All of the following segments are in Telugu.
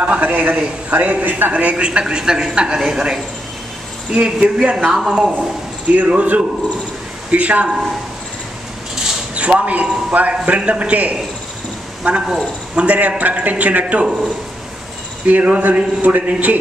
రామ హరే హరే హరే కృష్ణ హరే కృష్ణ కృష్ణ కృష్ణ హరే హరే. ఈ దివ్య నామము ఈరోజు ఇషాన్ స్వామి బృందముచే మనకు ముందరే ప్రకటించినట్టు ఈ రోజు ఇప్పుడు నుంచి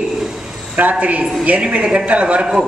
రాత్రి ఎనిమిది గంటల వరకు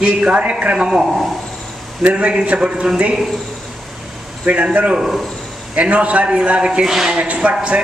ఈ కార్యక్రమము నిర్వహించబడుతుంది. వీళ్ళందరూ ఎన్నోసార్లు ఇలాగ చేసిన ఎక్స్పర్ట్స్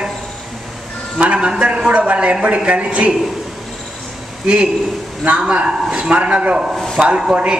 మనమందరం కూడా వాళ్ళ ఎంబడి కలిసి ఈ నామ స్మరణలో పాల్గొని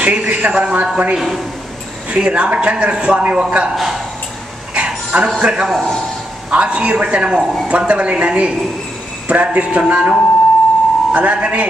శ్రీకృష్ణ పరమాత్మని శ్రీ రామచంద్ర స్వామి యొక్క అనుగ్రహము ఆశీర్వచనము పొందవలేనని ప్రార్థిస్తున్నాను. అలాగనే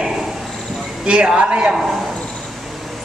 ఈ ఆలయం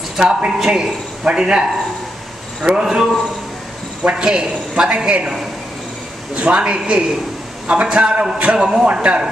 స్థాపించబడిన రోజు వచ్చే పదిహేను. స్వామికి అవతార ఉత్సవము అంటారు.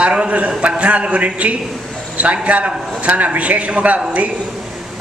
ఆ రోజు పద్నాలుగు నుంచి సాయంకాలం చాలా విశేషముగా ఉంది.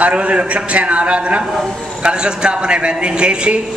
ఆ రోజు లక్ష్మసేన ఆరాధన కలశ స్థాపన ఇవన్నీ చేసి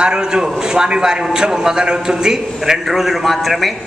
ఆ రోజు స్వామివారి ఉత్సవం మొదలవుతుంది. రెండు రోజులు మాత్రమే.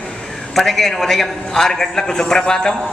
పదిహేను ఉదయం ఆరు గంటలకు సుప్రభాతం.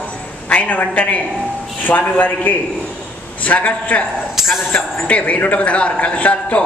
అయిన వెంటనే స్వామివారికి సగష్ట కలశం అంటే వెయ్యి నూట పదహారు కలశాలతో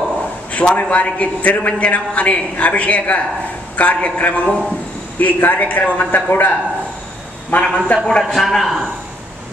స్వామివారికి తిరుమంజనం అనే అభిషేక కార్యక్రమము. ఈ కార్యక్రమం అంతా కూడా మనమంతా కూడా చాలా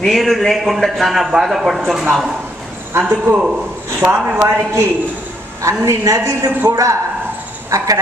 నీరు లేకుండా చాలా బాధపడుతున్నాము అందుకు స్వామివారికి అన్ని నదులు కూడా అక్కడ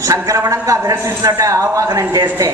సంక్రమణంగా విరసిస్తున్నట్టు ఆవాహనం చేస్తే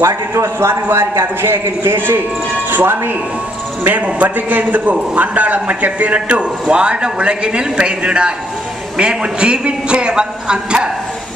వాటితో స్వామివారికి అభిషేకం చేసి స్వామి మేము బతికేందుకు అండాళమ్మ చెప్పినట్టు వాడ ఉలగినిల్ పెయిదిడాలి మేము జీవించే అంత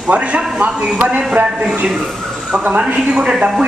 వర్షం మాకు ఇవ్వనే ప్రార్థించింది. ఒక మనిషికి కూడా డబ్బు